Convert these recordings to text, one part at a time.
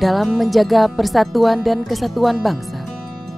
dalam menjaga persatuan dan kesatuan bangsa,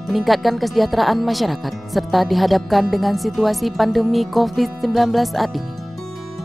meningkatkan kesejahteraan masyarakat, serta dihadapkan dengan situasi pandemi COVID-19 saat ini.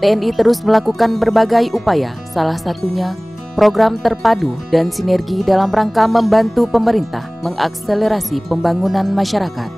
TNI terus melakukan berbagai upaya, salah satunya program terpadu dan sinergi dalam rangka membantu pemerintah mengakselerasi pembangunan masyarakat.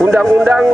Undang-Undang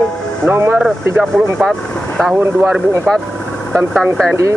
Nomor 34 Tahun 2004 tentang TNI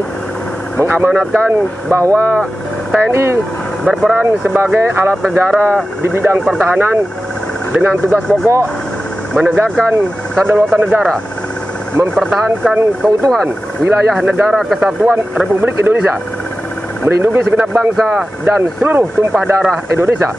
mengamanatkan bahwa TNI berperan sebagai alat negara di bidang pertahanan dengan tugas pokok menegakkan kedaulatan negara, mempertahankan keutuhan wilayah negara kesatuan Republik Indonesia, melindungi segenap bangsa dan seluruh tumpah darah Indonesia.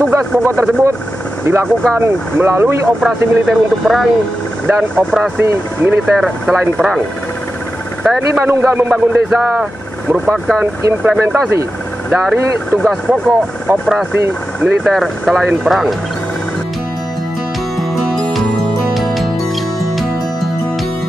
Tugas pokok tersebut dilakukan melalui operasi militer untuk perang dan operasi militer selain perang. TNI Manunggal Membangun Desa merupakan implementasi dari tugas pokok operasi militer selain perang.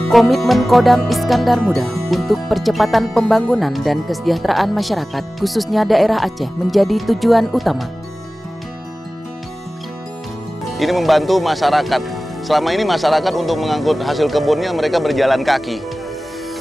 Komitmen Kodam Iskandar Muda untuk percepatan pembangunan dan kesejahteraan masyarakat khususnya daerah Aceh menjadi tujuan utama. Ini membantu masyarakat. Selama ini masyarakat untuk mengangkut hasil kebunnya mereka berjalan kaki.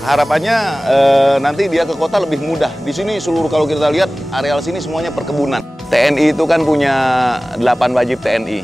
Harapannya e, nanti dia ke kota lebih mudah. Di sini seluruh kalau kita lihat areal sini semuanya perkebunan. TNI itu kan punya 8 wajib TNI.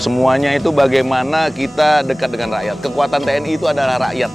Semuanya itu bagaimana kita dekat dengan rakyat. Kekuatan TNI itu adalah rakyat.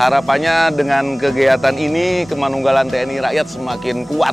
Harapannya dengan kegiatan ini kemanunggalan TNI rakyat semakin kuat.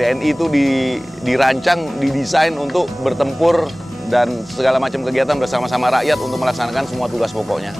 TNI itu di, dirancang, didesain untuk bertempur dan segala macam kegiatan bersama-sama rakyat untuk melaksanakan semua tugas pokoknya.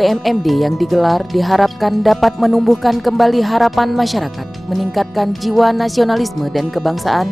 TMMD yang digelar diharapkan dapat menumbuhkan kembali harapan masyarakat, meningkatkan jiwa nasionalisme dan kebangsaan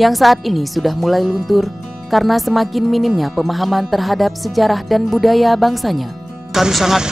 yang saat ini sudah mulai luntur karena semakin minimnya pemahaman terhadap sejarah dan budaya bangsanya. Kami sangat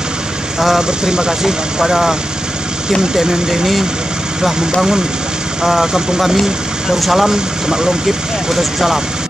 uh, berterima kasih kepada tim TMMD ini telah membangun uh, kampung kami Darussalam, Semak Longkip, Kota Salam.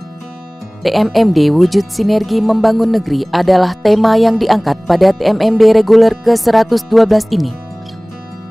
TMMD Wujud Sinergi Membangun Negeri adalah tema yang diangkat pada TMMD reguler ke-112 ini.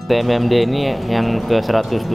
TMMD ini yang ke-112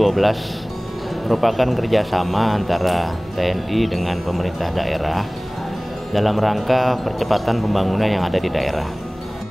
merupakan kerjasama antara TNI dengan pemerintah daerah dalam rangka percepatan pembangunan yang ada di daerah.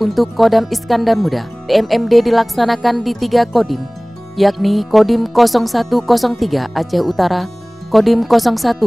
Untuk Kodam Iskandar Muda, TMMD dilaksanakan di tiga Kodim, yakni Kodim 0103 Aceh Utara, Kodim 0104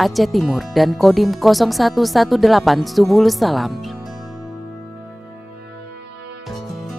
Aceh Timur dan Kodim 0118 Subulus Salam.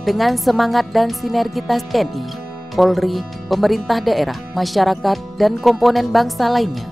Dengan semangat dan sinergitas TNI, Polri, pemerintah daerah, masyarakat, dan komponen bangsa lainnya,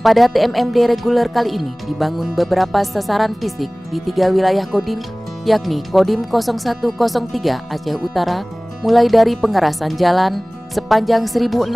pada TMMD reguler kali ini dibangun beberapa sasaran fisik di tiga wilayah Kodim, yakni Kodim 0103 Aceh Utara, mulai dari pengerasan jalan sepanjang 1.600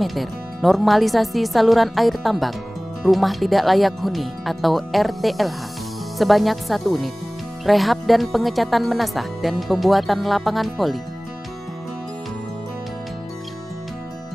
meter, normalisasi saluran air tambak, rumah tidak layak huni atau RTLH sebanyak satu unit, rehab dan pengecatan menasah dan pembuatan lapangan voli.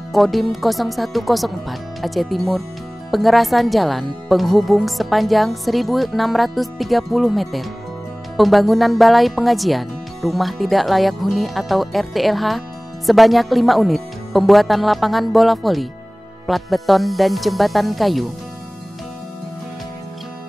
Kodim 0104 Aceh Timur, pengerasan jalan penghubung sepanjang 1630 meter, pembangunan balai pengajian, rumah tidak layak huni atau RTLH sebanyak 5 unit, pembuatan lapangan bola voli, plat beton, dan jembatan kayu.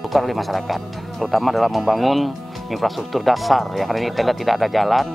Bukan oleh masyarakat, terutama dalam membangun infrastruktur dasar yang hari ini tidak tidak ada jalan.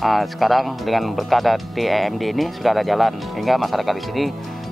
Nah, sekarang dengan berkada TEMD ini sudah ada jalan, sehingga masyarakat di sini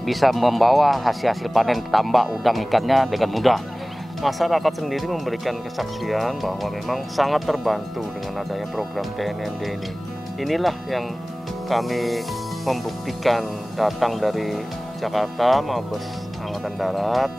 bisa membawa hasil-hasil panen tambak udang ikannya dengan mudah. Masyarakat sendiri memberikan kesaksian bahwa memang sangat terbantu dengan adanya program TNMD ini. Inilah yang kami membuktikan datang dari Jakarta, Mabes Angkatan Darat,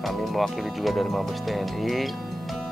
kami mewakili juga dari Mabes TNI,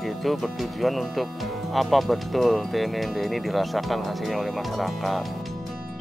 itu bertujuan untuk apa betul TMND ini dirasakan hasilnya oleh masyarakat.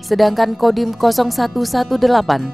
Sedangkan Kodim 0118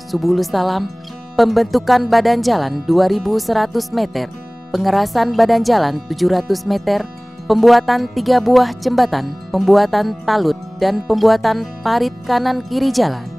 Subulus Salam, pembentukan badan jalan 2100 meter, pengerasan badan jalan 700 meter, pembuatan tiga buah jembatan, pembuatan talut, dan pembuatan parit kanan kiri jalan.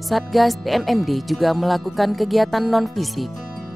Satgas TMMD juga melakukan kegiatan non-fisik,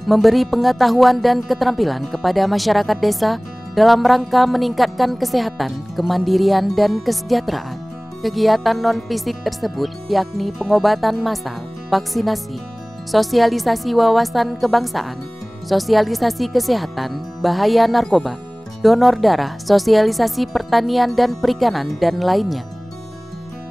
memberi pengetahuan dan keterampilan kepada masyarakat desa dalam rangka meningkatkan kesehatan, kemandirian, dan kesejahteraan. Kegiatan non-fisik tersebut yakni pengobatan massal, vaksinasi, sosialisasi wawasan kebangsaan, sosialisasi kesehatan, bahaya narkoba, donor darah, sosialisasi pertanian dan perikanan, dan lainnya.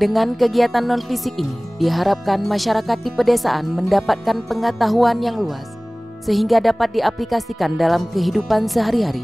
Dengan kegiatan non-fisik ini, diharapkan masyarakat di pedesaan mendapatkan pengetahuan yang luas, sehingga dapat diaplikasikan dalam kehidupan sehari-hari.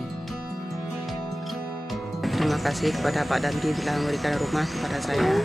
Terima kasih kepada Pak Dandi telah memberikan rumah kepada saya.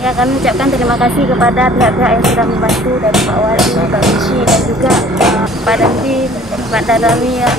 Ya kami ucapkan terima kasih kepada pihak-pihak yang sudah membantu dari Pak Wali, Pak Misi dan juga uh, Pak Dandi, Pak Dadami ya,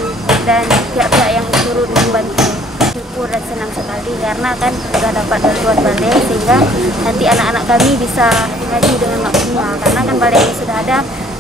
dan pihak-pihak yang turut membantu. Syukur dan senang sekali karena kan sudah dapat bantuan balai sehingga nanti anak-anak kami bisa ngaji dengan maksimal karena kan balai ini sudah ada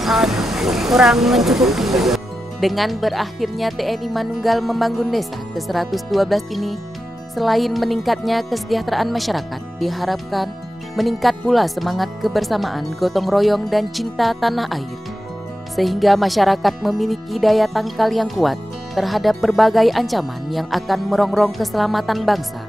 uh, kurang mencukupi. Dengan berakhirnya TNI Manunggal membangun desa ke-112 ini, selain meningkatnya kesejahteraan masyarakat, diharapkan meningkat pula semangat kebersamaan, gotong royong, dan cinta tanah air. Sehingga masyarakat memiliki daya tangkal yang kuat terhadap berbagai ancaman yang akan merongrong keselamatan bangsa.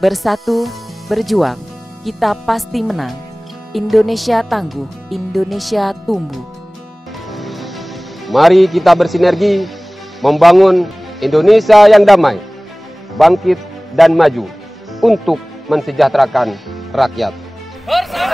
Bersatu, berjuang, kita pasti menang. Indonesia tangguh, Indonesia tumbuh. Mari kita bersinergi membangun Indonesia yang damai, bangkit dan maju untuk mensejahterakan rakyat. Bersama!